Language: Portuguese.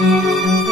Música